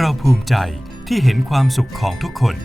เราภูมิใจที่เห็นความสุขของทุกคน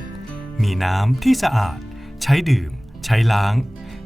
มีน้ำที่สะอาด ใช้ดื่ม ใช้ล้าง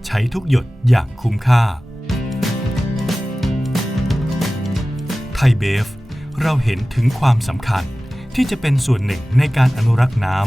ใช้ทุกหยดอย่างคุ้มค่า ไทยเบฟ เราเห็นถึงความสำคัญที่จะเป็นส่วนหนึ่งในการอนุรักษ์น้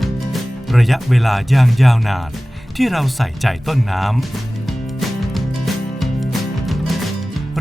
ำ ระยะเวลาอย่างยาวนานที่เราใส่ใจต้นน้ำ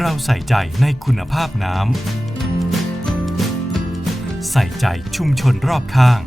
เราใส่ใจในคุณภาพน้ำใส่ใจชุมชนรอบข้าง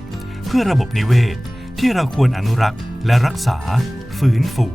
เพื่อระบบนิเวศ ที่เราควรอนุรักษ์และรักษา ฟื้นฟู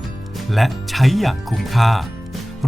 และใช้อย่างคุ้มค่า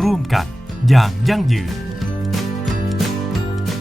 ร่วมกันอย่างยั่งยืน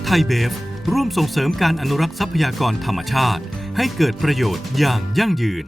ไทยเบฟ ร่วมส่งเสริมการอนุรักษ์ทรัพยากรธรรมชาติ ให้เกิดประโยชน์อย่างยั่งยืน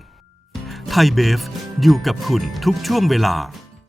ไทยเบฟ อยู่กับคุณทุกช่วงเวลา